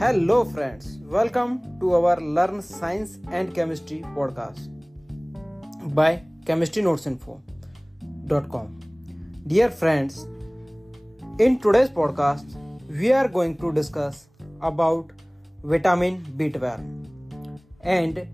Hello, friends. Welcome to our Learn Science and Chemistry podcast by ChemistryNotesInfo.com. Dear friends, in today's podcast, we are going to discuss about vitamin B12 and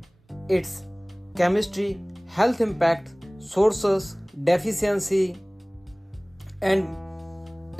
its chemistry, health impact, sources, deficiency, and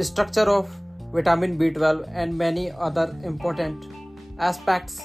structure of vitamin B12 and many other important aspects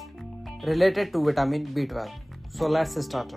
related to vitamin B12. So let's start.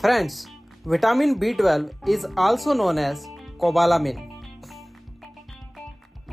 Friends, vitamin B12 is also known as cobalamin.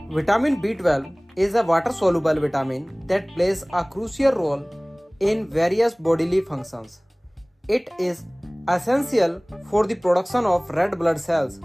Vitamin B12 is a water soluble vitamin that plays a crucial role in various bodily functions. It is essential for the production of red blood cells.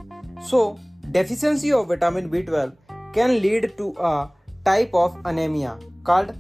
So, deficiency of vitamin B12 can lead to a type of anemia called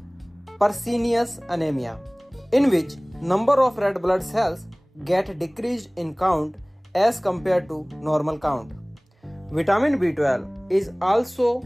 Pernicious anemia, in which number of red blood cells get decreased in count as compared to normal count. Vitamin B12 is also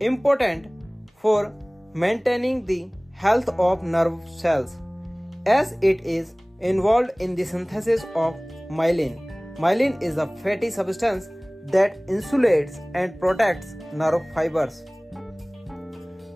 important for maintaining the health of nerve cells as it is involved in the synthesis of myelin. Myelin is a fatty substance that insulates and protects nerve fibers.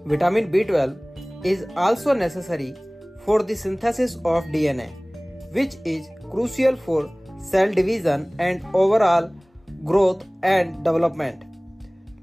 Vitamin B12 is also necessary for the synthesis of DNA, which is crucial for cell division and overall growth and development.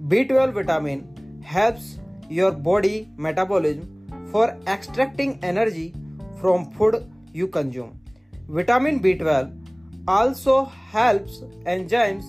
B12 vitamin helps your body metabolism for extracting energy from food you consume. Vitamin B12 also helps enzymes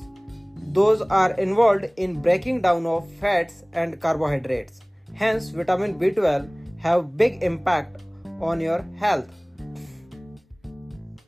those are involved in breaking down of fats and carbohydrates. Hence, vitamin B12 have big impact on your health.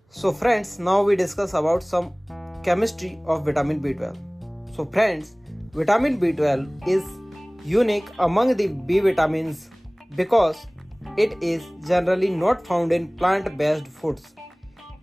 So friends, now we discuss about some chemistry of vitamin B12. So friends, vitamin B12 is unique among the B vitamins because it is generally not found in plant based foods.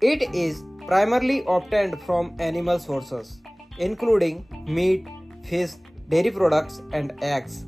It is primarily obtained from animal sources including meat, fish, dairy products, and eggs.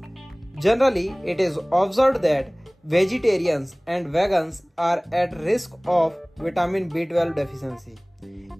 Generally, it is observed that vegetarians and vegans are at risk of vitamin B12 deficiency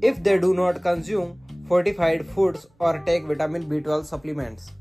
if they do not consume fortified foods or take vitamin B12 supplements.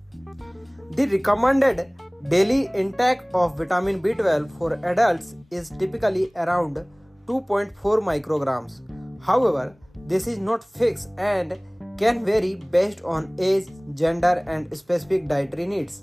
The recommended daily intake of vitamin B12 for adults is typically around 2.4 micrograms. However, this is not fixed and can vary based on age, gender, and specific dietary needs.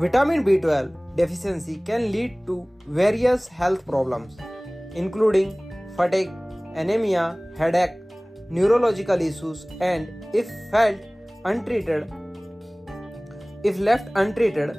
Vitamin B12 deficiency can lead to various health problems, including fatigue, anemia, headache, neurological issues, and if felt untreated, if left untreated,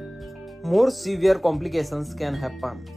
more severe complications can happen.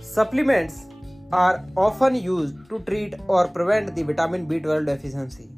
Supplements are often used to treat or prevent the vitamin B12 deficiency,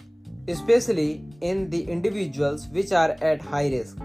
especially in the individuals which are at high risk.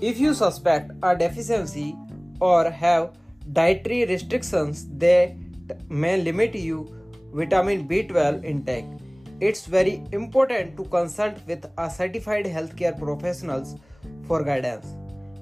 If you suspect a deficiency or have dietary restrictions that may limit you vitamin B12 intake, it's very important to consult with a certified healthcare professionals for guidance.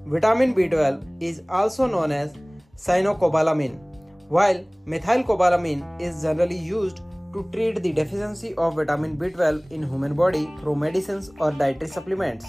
Vitamin B12 is also known as cyanocobalamin while methylcobalamin is generally used to treat the deficiency of vitamin B12 in human body through medicines or dietary supplements.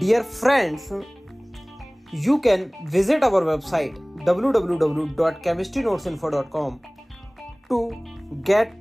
Dear friends, you can visit our website www.chemistrynotesinfo.com to get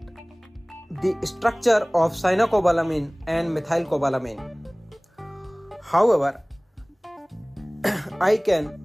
the structure of cyanocobalamin and methylcobalamin. However, I can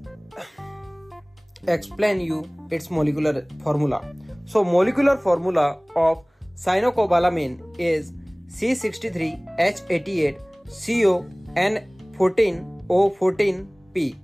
explain you its molecular formula. So molecular formula of cyanocobalamin is C63H88CO N14O14P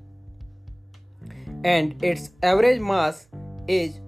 and its average mass is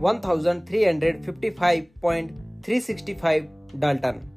1355.365 Dalton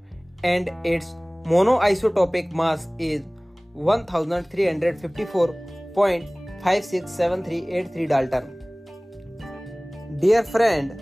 and its monoisotopic mass is 1354. 567383 Dalton. Dear friend,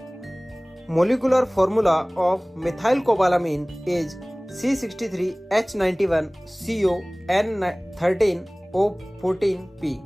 molecular formula of methylcobalamin is C63H91CO N13 O14P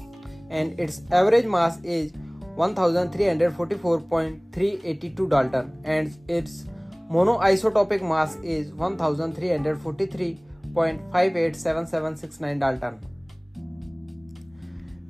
and its average mass is 1344.382 Dalton and its monoisotopic mass is 1343.587769 Dalton.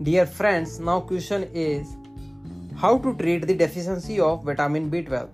Dear friends, now question is how to treat the deficiency of vitamin B12.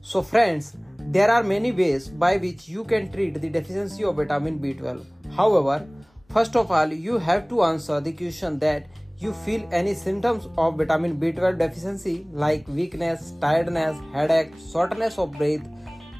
So friends, there are many ways by which you can treat the deficiency of vitamin B12. However, first of all, you have to answer the question that you feel any symptoms of vitamin B12 deficiency like weakness, tiredness, headache, shortness of breath,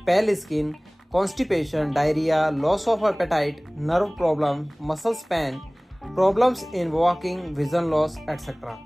pale skin, constipation, diarrhea, loss of appetite, nerve problem, muscle pain, problems in walking, vision loss, etc.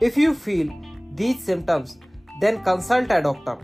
If you feel these symptoms, then consult a doctor.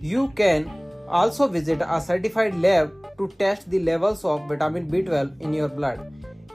You can also visit a certified lab to test the levels of vitamin B12 in your blood.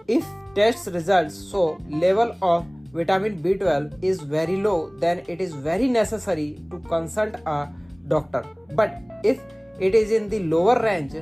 If test results show level of vitamin B12 is very low, then it is very necessary to consult a doctor. But if it is in the lower range,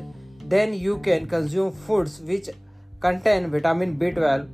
then you can consume foods which contain vitamin B12,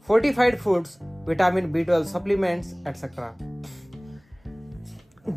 fortified foods, vitamin B12 supplements, etc.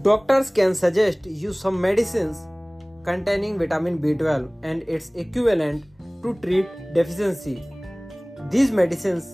Doctors can suggest you some medicines containing vitamin B12 and its equivalent to treat deficiency. These medicines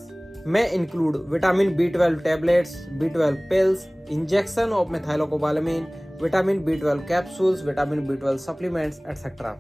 may include vitamin B12 tablets, B12 pills, injection of methylcobalamin, vitamin B12 capsules, vitamin B12 supplements, etc.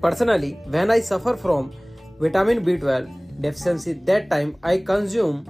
Personally, when I suffer from vitamin B12 deficiency, that time I consume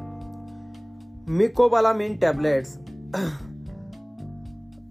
mecobalamin tablets.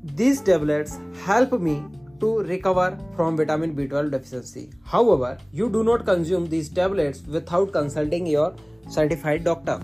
These tablets help me to recover from vitamin B12 deficiency. However, you do not consume these tablets without consulting your certified doctor.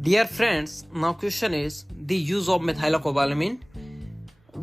Dear friends, now question is the use of methylcobalamin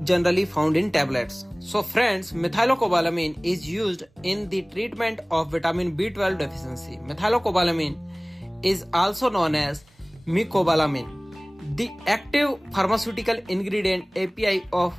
generally found in tablets. So friends, methylcobalamin is used in the treatment of vitamin B12 deficiency. Methylcobalamin is also known as mecobalamin. The active pharmaceutical ingredient API of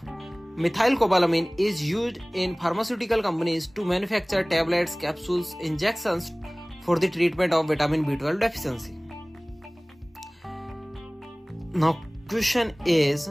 Methylcobalamin is used in pharmaceutical companies to manufacture tablets, capsules, injections for the treatment of vitamin B12 deficiency. Now, question is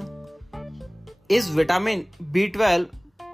Is vitamin B12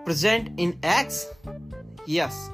present in eggs? Yes.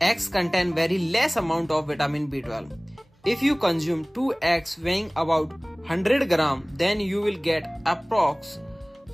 Eggs contain very less amount of vitamin B12. If you consume 2 eggs weighing about 100 gram, then you will get approx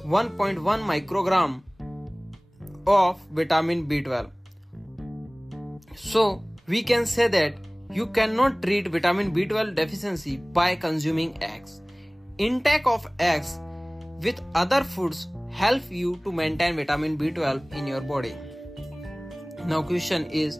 1.1 microgram of vitamin B12. So, we can say that you cannot treat vitamin B12 deficiency by consuming eggs. Intake of eggs with other foods help you to maintain vitamin B12 in your body. Now question is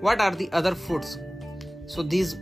what are the other foods? So these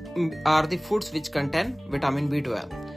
are the foods which contain vitamin B12.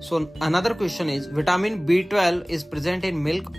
So another question is vitamin B12 is present in milk?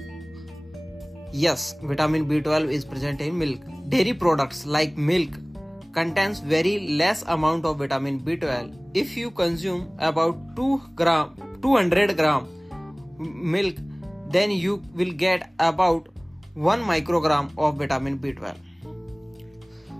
Yes, vitamin B12 is present in milk. Dairy products like milk contains very less amount of vitamin B12. If you consume about 2 gram 200 gram milk then you will get about 1 microgram of vitamin B12.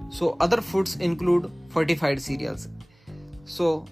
So other foods include fortified cereals. So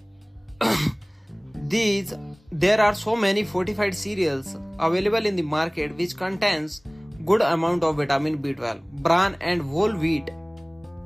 these there are so many fortified cereals available in the market which contains good amount of vitamin B12. Bran and whole wheat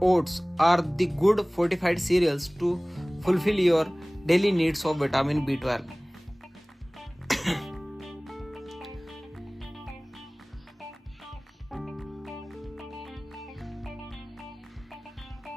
oats are the good fortified cereals to fulfill your daily needs of vitamin B12.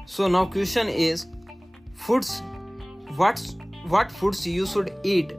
So now question is foods what's what foods you should eat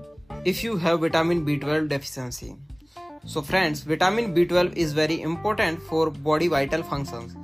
if you have vitamin B12 deficiency. So friends, vitamin B12 is very important for body vital functions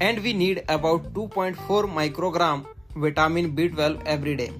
and we need about 2.4 microgram vitamin B12 every day.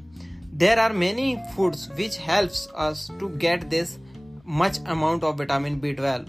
There are many foods which helps us to get this much amount of vitamin B12.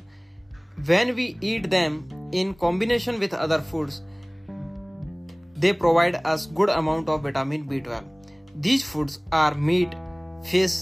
When we eat them in combination with other foods, they provide us good amount of vitamin B12. These foods are meat, fish,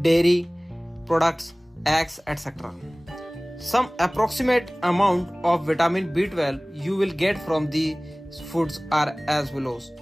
dairy products, eggs, etc. Some approximate amount of vitamin B12 you will get from these foods are as follows.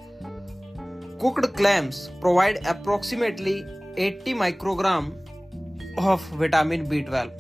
Cooked clams provide approximately 80 microgram of vitamin B12.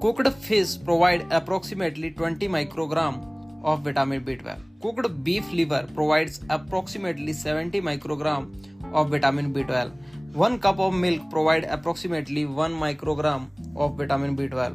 Cooked fish provide approximately 20 microgram of vitamin B12. Cooked beef liver provides approximately 70 microgram of vitamin B12. 1 cup of milk provide approximately 1 microgram of vitamin B12.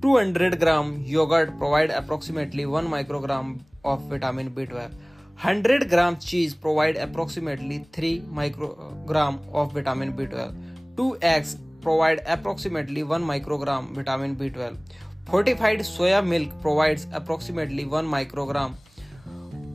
200 gram yogurt provide approximately 1 microgram of vitamin B12. 100 gram cheese provide approximately 3 microgram of vitamin B12. 2 eggs provide approximately 1 microgram vitamin B12. Fortified soya milk provides approximately 1 microgram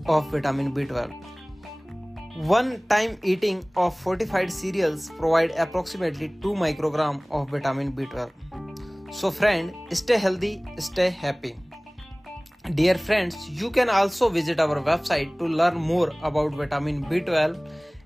of vitamin B12. One time eating of fortified cereals provide approximately 2 microgram of vitamin B12. So friend, stay healthy, stay happy. Dear friends, you can also visit our website to learn more about vitamin B12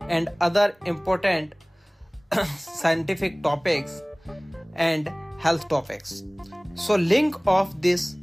and other important scientific topics and health topics. So link of this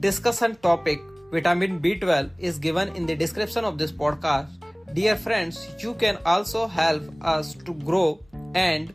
discussion topic vitamin B12 is given in the description of this podcast. Dear friends, you can also help us to grow and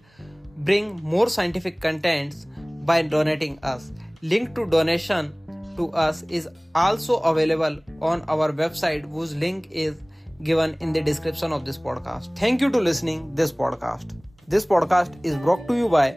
bring more scientific contents by donating us. Link to donation to us is also available on our website whose link is given in the description of this podcast. Thank you to listening this podcast. This podcast is brought to you by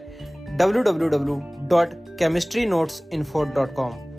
www.chemistrynotesinfo.com.